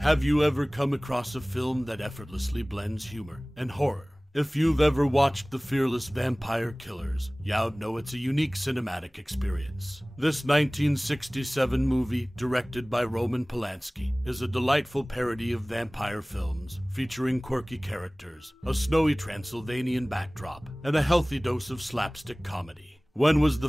Have you ever come across a film that effortlessly blends humor and horror? If you've ever watched The Fearless Vampire Killers, you'd know it's a unique cinematic experience. This 1967 movie, directed by Roman Polanski, is a delightful parody of vampire films, featuring quirky characters, a snowy Transylvanian backdrop, and a healthy dose of slapstick comedy. When was the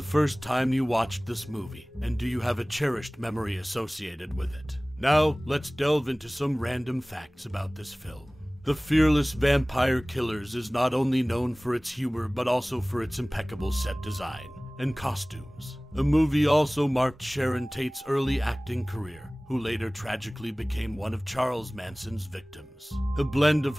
first time you watched this movie, and do you have a cherished memory associated with it? Now, let's delve into some random facts about this film. The Fearless Vampire Killers is not only known for its humor, but also for its impeccable set design and costumes. The movie also marked Sharon Tate's early acting career, who later tragically became one of Charles Manson's victims. The blend of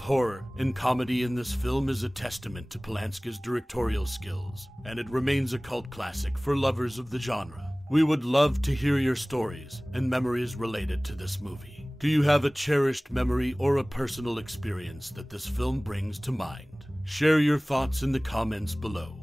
horror and comedy in this film is a testament to Polanski's directorial skills, and it remains a cult classic for lovers of the genre. We would love to hear your stories and memories related to this movie. Do you have a cherished memory or a personal experience that this film brings to mind? Share your thoughts in the comments below.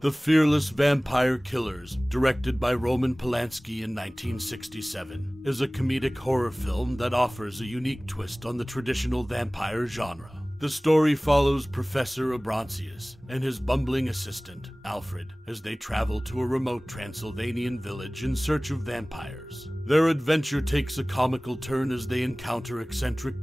The Fearless Vampire Killers, directed by Roman Polanski in 1967, is a comedic horror film that offers a unique twist on the traditional vampire genre. The story follows Professor Abronsius and his bumbling assistant, Alfred, as they travel to a remote Transylvanian village in search of vampires. Their adventure takes a comical turn as they encounter eccentric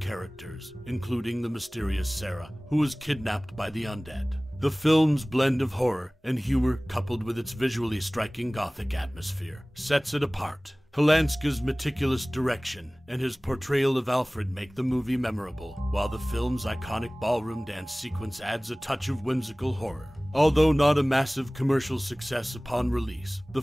characters, including the mysterious Sarah, who is kidnapped by the undead. The film's blend of horror and humor, coupled with its visually striking gothic atmosphere, sets it apart. Polanski's meticulous direction and his portrayal of Alfred make the movie memorable, while the film's iconic ballroom dance sequence adds a touch of whimsical horror. Although not a massive commercial success upon release, The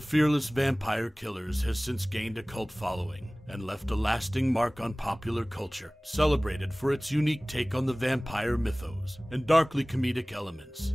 Fearless Vampire Killers has since gained a cult following and left a lasting mark on popular culture, celebrated for its unique take on the vampire mythos and darkly comedic elements.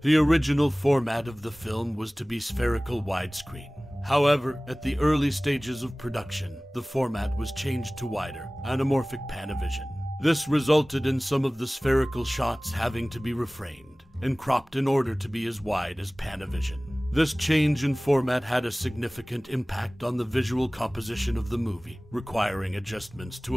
The original format of the film was to be spherical widescreen. However, at the early stages of production, the format was changed to wider, anamorphic Panavision. This resulted in some of the spherical shots having to be reframed and cropped in order to be as wide as Panavision. This change in format had a significant impact on the visual composition of the movie, requiring adjustments to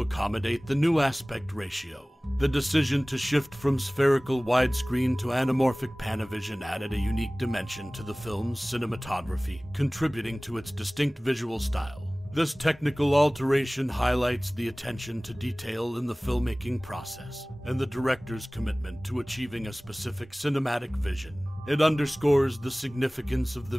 accommodate the new aspect ratio. The decision to shift from spherical widescreen to anamorphic Panavision added a unique dimension to the film's cinematography, contributing to its distinct visual style. This technical alteration highlights the attention to detail in the filmmaking process and the director's commitment to achieving a specific cinematic vision. It underscores the significance of the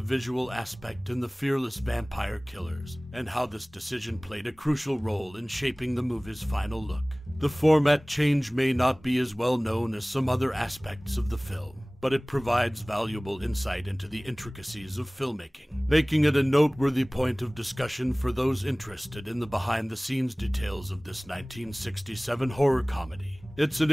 visual aspect in The Fearless Vampire Killers and how this decision played a crucial role in shaping the movie's final look. The format change may not be as well known as some other aspects of the film, but it provides valuable insight into the intricacies of filmmaking, making it a noteworthy point of discussion for those interested in the behind the scenes details of this 1967 horror comedy. It's an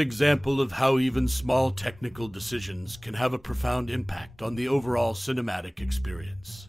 example of how even small technical decisions can have a profound impact on the overall cinematic experience.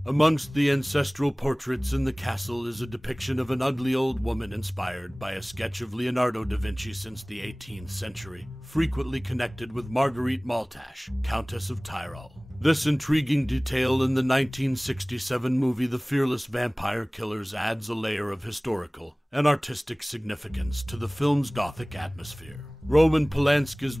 Amongst the ancestral portraits in the castle is a depiction of an ugly old woman inspired by a sketch of Leonardo da Vinci since the 18th century, frequently connected with Marguerite Maultasch, Countess of Tyrol. This intriguing detail in the 1967 movie The Fearless Vampire Killers adds a layer of historical and artistic significance to the film's gothic atmosphere. Roman Polanski's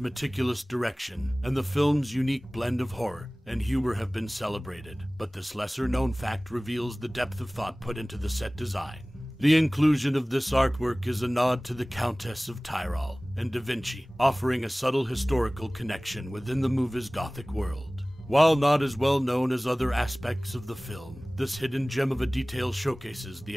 meticulous direction and the film's unique blend of horror and humor have been celebrated, but this lesser known fact reveals the depth of thought put into the set design. The inclusion of this artwork is a nod to the Countess of Tyrol and Da Vinci, offering a subtle historical connection within the movie's gothic world. While not as well known as other aspects of the film, this hidden gem of a detail showcases the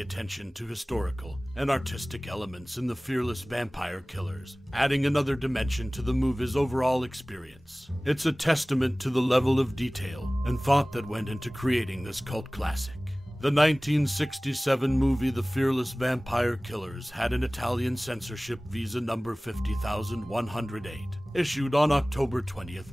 attention to historical and artistic elements in the fearless vampire killers, adding another dimension to the movie's overall experience. It's a testament to the level of detail and thought that went into creating this cult classic. The 1967 movie The Fearless Vampire Killers had an Italian censorship visa number 50108, issued on October 20th,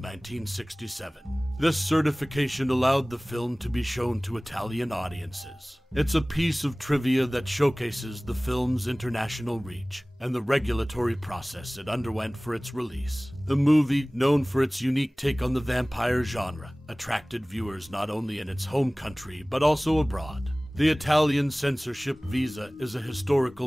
1967. This certification allowed the film to be shown to Italian audiences. It's a piece of trivia that showcases the film's international reach and the regulatory process it underwent for its release. The movie, known for its unique take on the vampire genre, attracted viewers not only in its home country but also abroad. The Italian censorship visa is a historical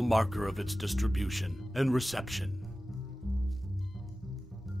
marker of its distribution and reception.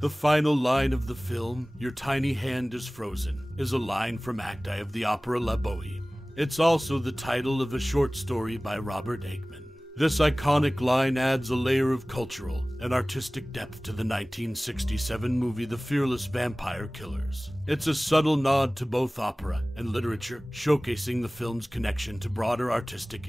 The final line of the film, Your Tiny Hand is Frozen, is a line from Act I of the opera La Boheme. It's also the title of a short story by Robert Aickman. This iconic line adds a layer of cultural and artistic depth to the 1967 movie The Fearless Vampire Killers. It's a subtle nod to both opera and literature, showcasing the film's connection to broader artistic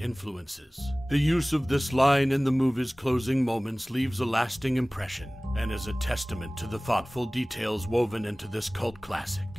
influences. The use of this line in the movie's closing moments leaves a lasting impression and is a testament to the thoughtful details woven into this cult classic.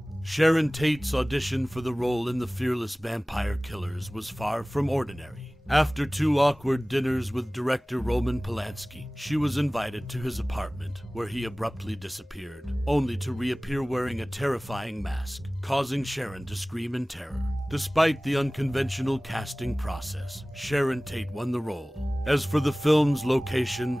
Sharon Tate's audition for the role in The Fearless Vampire Killers was far from ordinary. After two awkward dinners with director Roman Polanski, she was invited to his apartment, where he abruptly disappeared, only to reappear wearing a terrifying mask, causing Sharon to scream in terror. Despite the unconventional casting process, Sharon Tate won the role. As for the film's location,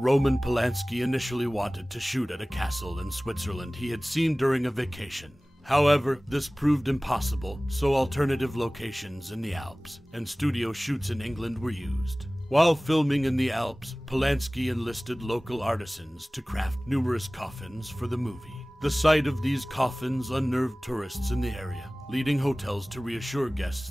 Roman Polanski initially wanted to shoot at a castle in Switzerland he had seen during a vacation. However, this proved impossible, so alternative locations in the Alps and studio shoots in England were used. While filming in the Alps, Polanski enlisted local artisans to craft numerous coffins for the movie. The sight of these coffins unnerved tourists in the area, leading hotels to reassure guests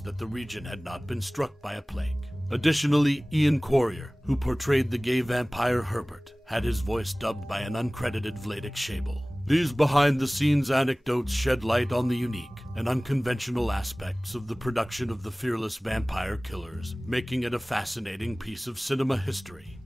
that the region had not been struck by a plague. Additionally, Iain Quarrier, who portrayed the gay vampire Herbert, had his voice dubbed by an uncredited Vladek Sheybal. These behind the scenes anecdotes shed light on the unique and unconventional aspects of the production of the Fearless Vampire Killers, making it a fascinating piece of cinema history.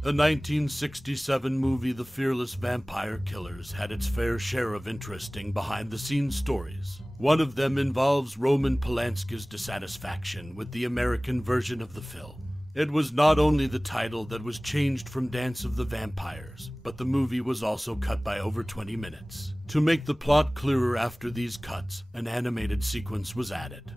The 1967 movie The Fearless Vampire Killers had its fair share of interesting behind the scenes stories. One of them involves Roman Polanski's dissatisfaction with the American version of the film. It was not only the title that was changed from Dance of the Vampires, but the movie was also cut by over 20 minutes. To make the plot clearer after these cuts, an animated sequence was added.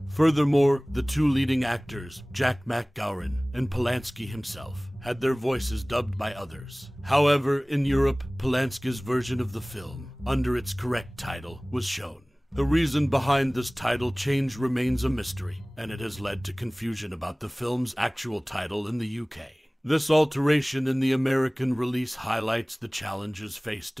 Furthermore, the two leading actors, Jack MacGowran and Polanski himself, had their voices dubbed by others. However, in Europe, Polanski's version of the film, under its correct title, was shown. The reason behind this title change remains a mystery, and it has led to confusion about the film's actual title in the UK. This alteration in the American release highlights the challenges faced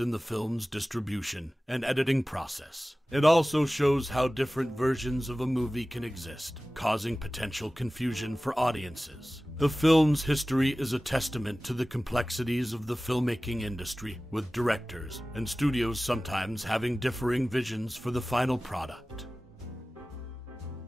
in the film's distribution and editing process. It also shows how different versions of a movie can exist, causing potential confusion for audiences. The film's history is a testament to the complexities of the filmmaking industry, with directors and studios sometimes having differing visions for the final product.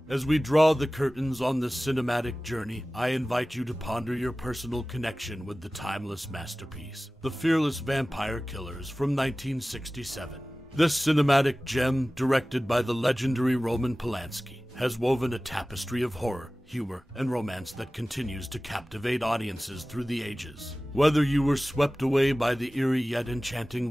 As we draw the curtains on this cinematic journey, I invite you to ponder your personal connection with the timeless masterpiece, The Fearless Vampire Killers from 1967. This cinematic gem, directed by the legendary Roman Polanski, has woven a tapestry of horror, humor, and romance that continues to captivate audiences through the ages. Whether you were swept away by the eerie yet enchanting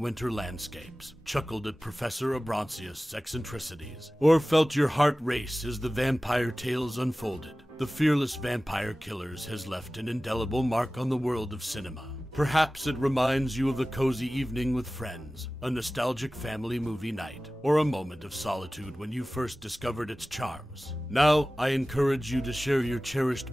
winter landscapes, chuckled at Professor Abronsius' eccentricities, or felt your heart race as the vampire tales unfolded, the fearless vampire killers has left an indelible mark on the world of cinema. Perhaps it reminds you of a cozy evening with friends, a nostalgic family movie night, or a moment of solitude when you first discovered its charms. Now, I encourage you to share your cherished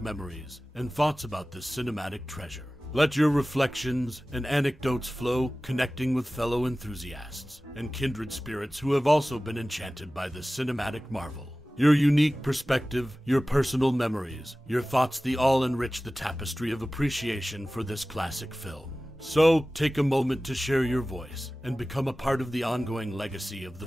memories and thoughts about this cinematic treasure. Let your reflections and anecdotes flow, connecting with fellow enthusiasts and kindred spirits who have also been enchanted by this cinematic marvel. Your unique perspective, your personal memories, your thoughts, the all enrich the tapestry of appreciation for this classic film. So, take a moment to share your voice and become a part of the ongoing legacy of the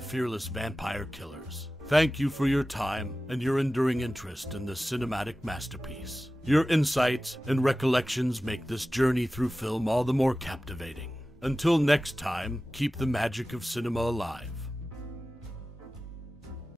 fearless vampire killers. Thank you for your time and your enduring interest in this cinematic masterpiece. Your insights and recollections make this journey through film all the more captivating. Until next time, keep the magic of cinema alive